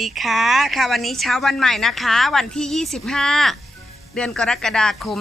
ดีค่ะค่ะวันนี้เช้าวันใหม่นะคะ วันที่ 25 เดือนกรกฎาคม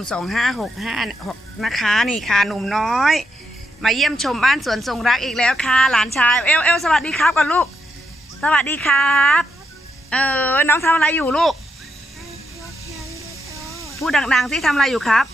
2565นะคะนี่ค่ะหนุ่มน้อย มาเยี่ยมชมบ้านสวนทรงรักอีกแล้วค่ะ หลานชายเอลเอลสวัสดีครับก่อนลูก สวัสดีครับ เออน้องทำอะไรอยู่ลูก พูดดังๆสิทำอะไรอยู่ครับ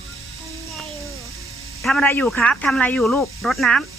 ทำอะไรอยู่ครับทำอะไรอยู่ลูกรดน้ำ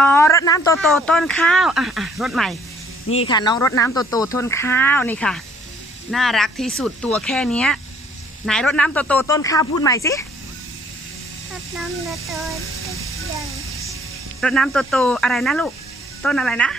อ๋อรดน้ำโตโตต้นข้าวอะอะรดใหม่ นี่ค่ะน้องรดน้ำโตโตต้นข้าวนี่ค่ะ น่ารักที่สุดตัวแค่เนี้ยไหนรดน้ำโตโตต้นข้าวพูดใหม่สิรดน้ำโตโตอะไรนะลูก ต้นอะไรนะ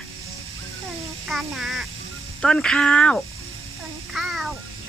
ต้นข้าว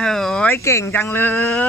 เอ้ยเก่งจังเล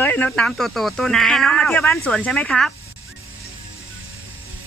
ยรดน้ำโตโตต้นข้าวน้องมาเที่ยวบ้านสวนใช่ไหมครับ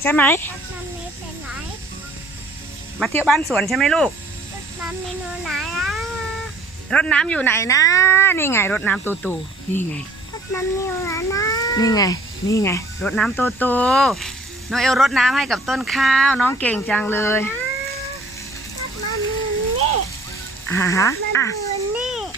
ใช่ไหมมาเที่ยวบ้านสวนใช่ไหมลูก รดน้ำอยู่ไหนนะ นี่ไงรดน้ำตูตูนี่ไงนี่ไง นี่ไงรดน้ำโตโตน้องเอลรดน้ำให้กับต้นข้าว น้องเก่งจังเลยอ่าฮะอะ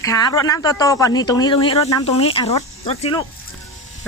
ครับรดน้ำโตโตก่อนนี่ตรงนี้ตรงนี้รดน้ำตรงนี้อะรดรดสิลูก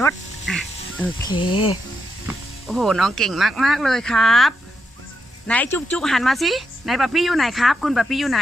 รดอะโอเค โอ้โห น้องเก่งมาก ๆ เลยครับ ไหนจุ๊บจุ๊บหันมาสิไหนปะปี้อยู่ไหนครับ คุณปะปี้อยู่ไหน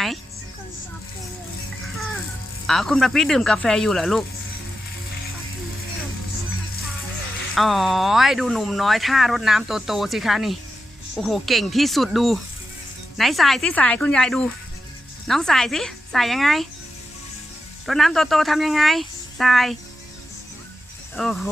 อ๋อคุณปะปี้ดื่มกาแฟอยู่เหรอลูกอ๋อดูหนุ่มน้อยท่ารดน้ำโตๆสิคะนี่โอ้โหเก่งที่สุดดู ไหนสายสิสายคุณยายดู น้องสายสิสายยังไงรดน้ำโตๆทำยังไงสายโอ้โห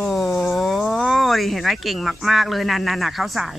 นี่เห็นไหมเก่งมาก ๆ เลยนันนันๆเขาสาย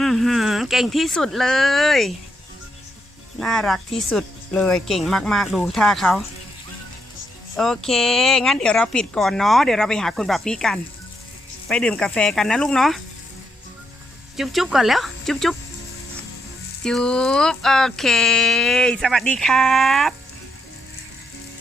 อือหือเก่งที่สุดเลย น่ารักที่สุดเลยเก่งมากๆดูท่าเขา โอเค งั้นเดี๋ยวเราปิดก่อนเนาะเดี๋ยวเราไปหาคุณบับปี้กัน ไปดื่มกาแฟกันนะลูกเนาะจุ๊บจุ๊บก่อนแล้ว จุ๊บจุ๊บจุ๊บโอเค สวัสดีครับ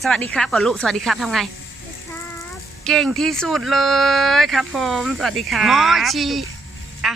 สวัสดีครับก่อนลูกสวัสดีครับทำไงเก่งที่สุดเลยครับผม สวัสดีครับมอชีอะ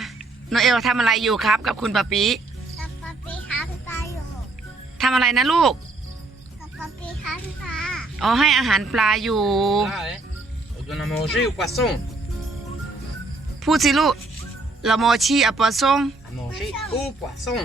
โนเอลทำอะไรอยู่ครับ กับคุณปาปีทำอะไรนะลูกอ๋อให้อาหารปลาอยู่ Là, hein. On donne à manger au poisson. พูดสิลูกละโมชีอะปอซ่ง À manger au poisson.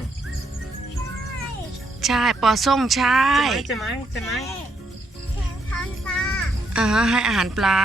ใช่ปอซ่งใช่ C'est vrai, c'est vrai, อ่าฮะให้อาหารปลา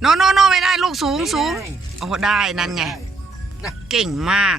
โนโนโนไม่ได้ลูกสูงสูงโอ้โหได้นั่นไง เก่งมาก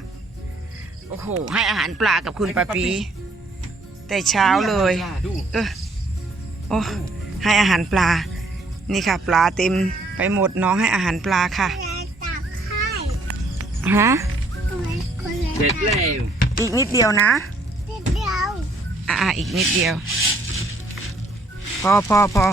โอ้โห ให้อาหารปลากับคุณปาปี แต่เช้าเลย D'où เออโอ้ให้อาหารปลา นี่ค่ะ ปลาเต็มไปหมดน้องให้อาหารปลาค่ะฮะ Des lèvres. อีกนิดเดียวนะอ่าอีกนิดเดียว พอพอพอ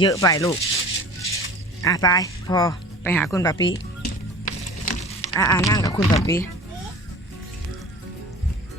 เยอะไปลูก อะไป พอไปหาคุณปาปี อ่านั่งกับคุณปาปี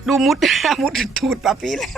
ดูมุด มุดตูดปาปีแล้ว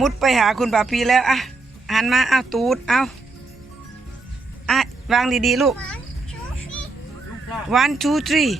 มุดไปหาคุณปาปีแล้วอะหันมาเอาตูดเอาอะวางดีๆลูก one two three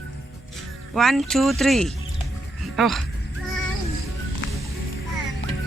one two three โอ้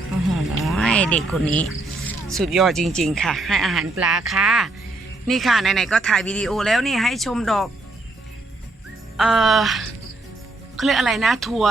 โอ้โหเด็กคนนี้ สุดยอดจริง ๆ ค่ะ ให้อาหารปลาค่ะ นี่ค่ะไหนๆก็ถ่ายวิดีโอแล้วนี่ให้ชมดอก เออเขาเรียกอะไรนะทัว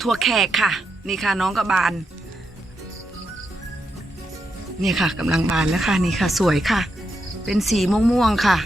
ถั่วแขกค่ะ นี่ค่ะน้องก็บานนี่ค่ะกำลังบานแล้วค่ะนี่ค่ะ สวยค่ะ เป็นสีม่วงๆค่ะ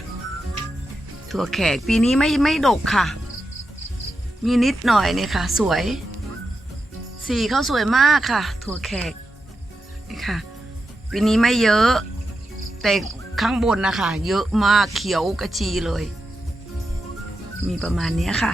ถั่วแขกปีนี้ไม่ไม่ดกค่ะ มีนิดหน่อยเนี่ยค่ะ สวย สีเขาสวยมากค่ะ ถั่วแขกนี่ค่ะ ปีนี้ไม่เยอะ แต่ข้างบนนะคะ เยอะมากเขียวกระจีเลย มีประมาณเนี้ยค่ะ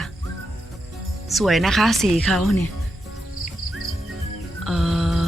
สวยนะคะสีเขาเนี่ยเอ่อ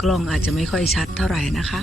กล้องอาจจะไม่ค่อยชัดเท่าไหร่นะคะ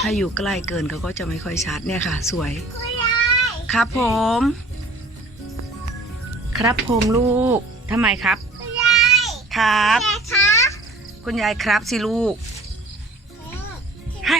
ถ้าอยู่ใกล้เกินเขาก็จะไม่ค่อยชัดเนี่ยค่ะ สวย ครับผม ครับผมลูกทำไมครับ ครับ คุณยายครับสิลูก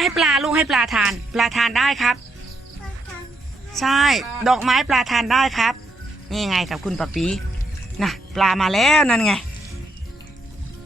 ให้ให้ปลาลูกให้ปลาทาน ปลาทานได้ครับ ใช่ ดอกไม้ปลาทานได้ครับ นี่ไงกับคุณปะปีนะปลามาแล้วนั่นไง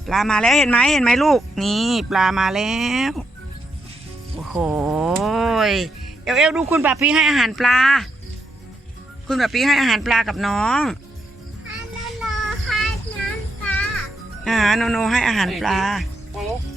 ปลามาแล้วเห็นไหมเห็นไหมลูก นี่ปลามาแล้วโอ้โหยเอลเอลดูคุณปะปีให้อาหารปลา คุณปะปีให้อาหารปลากับน้องอ่าโนโนให้อาหารปลา Voilà.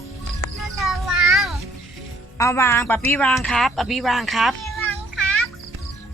เอาวางปะปี้วางครับปะปี้วางครับ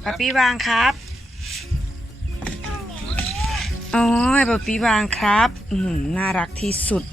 ปะปี้วางครับโอ้ยปะปี้วางครับ อืมน่ารักที่สุด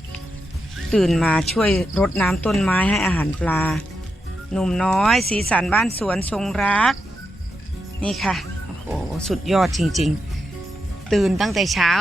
ตื่นมาช่วยรดน้ำต้นไม้ให้อาหารปลา หนุ่มน้อย สีสันบ้านสวนทรงรัก นี่ค่ะ โอ้โห สุดยอดจริง ๆ ตื่นตั้งแต่เช้า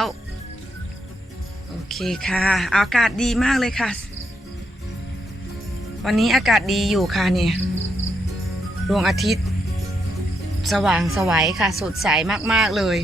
โอเคค่ะ อากาศดีมากเลยค่ะ วันนี้อากาศดีอยู่ค่ะเนี่ยดวงอาทิตย์ สว่างสวัยค่ะ สดใสมากๆเลย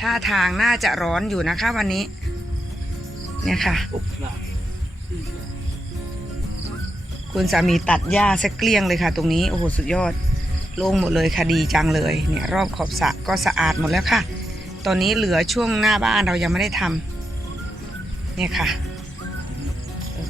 ท่าทางน่าจะร้อนอยู่นะคะวันนี้ เนี่ยค่ะ คุณสามีตัดหญ้าสักเกลี้ยงเลยค่ะ ตรงนี้โอ้โหสุดยอดโล่งหมดเลยค่ะดีจังเลย เนี่ย รอบขอบสระก็สะอาดหมดแล้วค่ะ ตอนนี้เหลือช่วงหน้าบ้านเรายังไม่ได้ทำเนี่ยค่ะ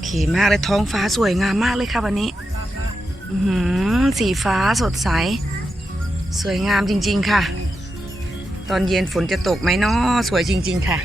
เคมากเลยท้องฟ้าสวยงามมากเลยค่ะวันนี้อือหือสีฟ้าสดใส สวยงามจริง ๆ ค่ะ ตอนเย็นฝนจะตกไหมเนาะสวยจริง ๆ ค่ะ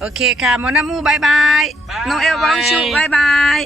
โอเคค่ะโมนามูบายบายบายน้องเอลวังชูบายบาย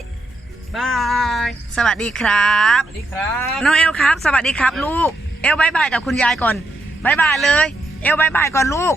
Bye. สวัสดีครับสวัสดีครับน้องเอลครับ สวัสดีครับลูก เอลบายบายกับคุณยายก่อนบายบายเลย เอลบายบายก่อนลูก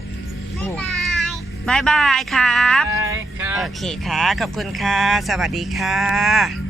บายบายครับ Bye ค่ะ โอเคค่ะ ขอบคุณค่ะ สวัสดีค่ะ